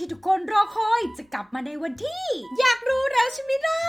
ที่ทุกคนรอคอยจะกลับมาในวันที่ อยากรู้แล้วใช่ไหมล่ะ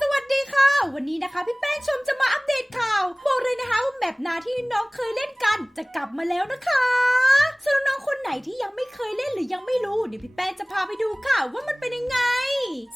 สวัสดีค่ะ วันนี้นะคะ พี่แป้งชมจะมาอัปเดตข่าวบอกเลยนะคะว่าแมปนาที่น้องเคยเล่นกันจะกลับมาแล้วนะคะสำหรับน้องคนไหนที่ยังไม่เคยเล่นหรือยังไม่รู้เดี๋ยวพี่แป้งจะพาไปดูค่ะว่ามันเป็นยังไง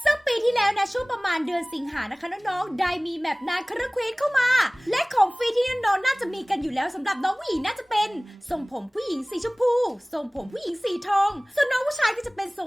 ซึ่งปีที่แล้วนะช่วงประมาณเดือนสิงหานะคะน้องๆได้มีแมปนาคาราเควสเข้ามา และของฟรีที่น้องๆน่าจะมีกันอยู่แล้วสำหรับน้องผู้หญิงน่าจะเป็นทรงผมผู้หญิงสีชมพูทรงผมผู้หญิงสีทองส่วน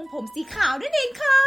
รงผมสีขาวนั่นเองค่ะ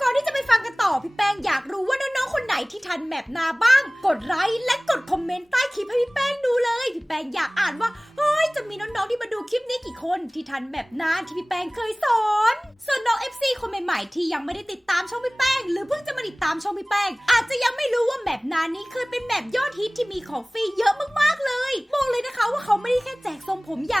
ก่อนที่จะไปฟังกันต่อพี่แป้งอยากรู้ว่าน้องๆคนไหนที่ทันแมปนาบ้าง กดไลค์และกดคอมเมนต์ใต้คลิปให้พี่แป้งดูเลย พี่แป้งอยากอ่านว่าเฮ้ยจะมีน้องๆที่มาดูคลิปนี้กี่คนที่ทันแมปนาที่พี่แป้งเคยสอนส่วนน้อง FC คนใหม่ๆที่ยังไม่ได้ติดตามช่องพี่แป้ง หรือเพิ่งจะมาติดตามช่องพี่แป้ง อาจจะยังไม่รู้ว่าแมปนานี้เคยเป็นแมปยอดฮิตที่มีของฟรีเยอะมากๆเลยบอกเลยนะคะว่าเขาไม่ได้แค่แจกทรงผมอย่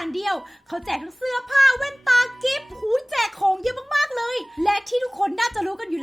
างเดียว เขาแจกทั้งเสื้อผ้าแว่นตากิฟต์หูแจกของเยอะมาก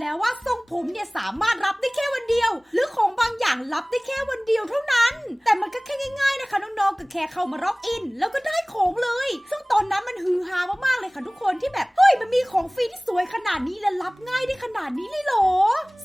แล้วว่าทรงผมเนี่ยสามารถรับได้แค่วันเดียว หรือของบางอย่างรับได้แค่วันเดียวเท่านั้น แต่มันก็แค่ง่ายๆนะคะน้องๆก็แค่เข้ามาล็อกอิน แล้วก็ได้ของเลย ซึ่งตอนนั้นมันฮือฮามากๆเลยค่ะทุกคนที่แบบเฮ้ยมันมีของฟรีที่สวยขนาดนี้และรับง่ายได้ขนาดนี้เลยเหรอ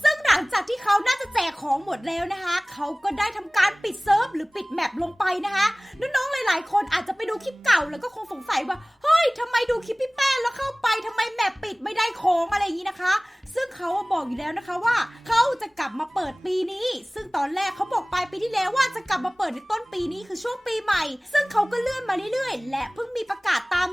ซึ่งหลังจากที่เขาน่าจะแจกของหมดแล้วนะคะเขาก็ได้ทำการปิดเซิร์ฟหรือปิดแมปลงไปนะคะน้องๆหลาย ๆ คนอาจจะไปดูคลิปเก่าแล้วก็คงสงสัยว่าเฮ้ยทำไมดูคลิปพี่แป้งแล้วเข้าไปทำไมแมปปิดไม่ได้ของอะไรอย่างนี้นะคะ ซึ่งเขาบอกอยู่แล้วนะคะว่าเขาจะกลับมาเปิดปีนี้ ซึ่งตอนแรกเขาบอกไปปีที่แล้วว่าจะกลับมาเปิดในต้นปีนี้คือช่วงปีใหม่ ซึ่งเขาก็เลื่อนมาเรื่อยๆ และเพิ่งมีประกาศตาม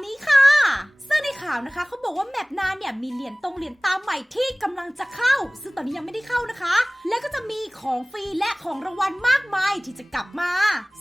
นี้ค่ะ ซึ่งในข่าวนะคะเขาบอกว่าแมปนานเนี่ยมีเหรียญตรงเหรียญตามใหม่ที่กำลังจะเข้า ซึ่งตอนนี้ยังไม่ได้เข้านะคะ และก็จะ ของฟรีและของรางวัลมากมายที่จะกลับมา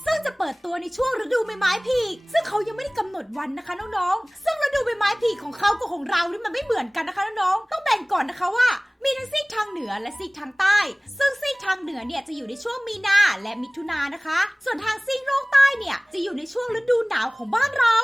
ซึ่งจะเปิดตัวในช่วงฤดูใบไม้ผลิซึ่งเขายังไม่ได้กำหนดวันนะคะน้องๆ ซึ่งฤดูใบไม้ผลิของเขากับของเรานี่มันไม่เหมือนกันนะคะน้องๆ ต้องแบ่งก่อนนะคะว่ามีทั้งซีกทางเหนือและซีกทางใต้ ซึ่งซีกทางเหนือเนี่ยจะอยู่ในช่วงมีนาและมิถุนายนนะคะ ส่วนทางซีกโลกใต้เนี่ยจะอยู่ในช่วงฤดูหนาวของบ้านเรา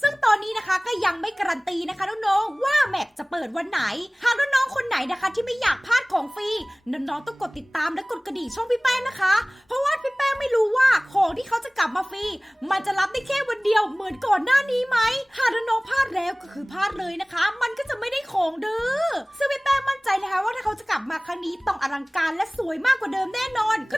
ซึ่งตอนนี้นะคะก็ยังไม่การันตีนะคะน้องๆว่า แมปจะเปิดวันไหน หากน้องๆคนไหนนะคะ ที่ไม่อยากพลาดของฟรีน้องๆต้องกดติดตามและกดกระดิ่งช่องพี่แป้งนะคะ เพราะว่าพี่แป้งไม่รู้ว่าของที่เขาจะกลับมาฟรีมันจะรับได้แค่วันเดียวเหมือนก่อนหน้านี้ไหมหากน้องๆพลาดแล้วก็คือพลาดเลยนะคะ มันก็จะไม่ได้ของเด้อซึ่งพี่แป้งมั่นใจนะคะว่าถ้าเขาจะกลับมาครั้งนี้ต้องอลังการและสวยมากกว่าเดิมแน่นอน ก็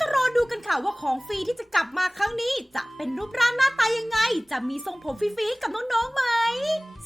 ต้องรอดูกันค่ะว่าของฟรีที่จะกลับมาครั้งนี้ จะเป็นรูปร่างหน้า จะมีทรงผมฟรีๆกับน้องๆไหม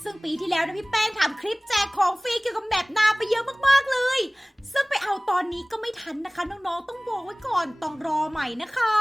ซึ่งปีที่แล้วนะพี่แป้งทำคลิปแจกของฟรีเกี่ยวกับแมปนาไปเยอะมากๆเลย ซึ่งไปเอาตอนนี้ก็ไม่ทันนะคะน้องๆต้องบอกไว้ก่อนต้องรอใหม่นะคะ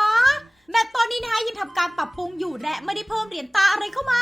แมปตอนนี้นะคะยังทำการปรับปรุงอยู่และไม่ได้เพิ่มเหรียญตาอะไรเข้ามา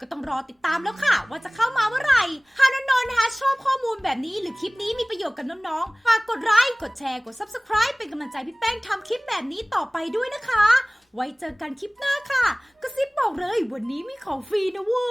ก็ต้องรอติดตามแล้วค่ะ ว่าจะเข้ามาเมื่อไหร่หากน้องๆนะคะชอบข้อมูลแบบนี้หรือคลิปนี้มีประโยชน์กับน้องๆฝากกดไลค์กดแชร์กด subscribe เป็นกำลังใจพี่แป้งทำคลิปแบบนี้ต่อไปด้วยนะคะ ไว้เจอกันคลิปหน้าค่ะก็ซิบบอก วันนี้มีของฟรีนะเว้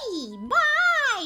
ย บาย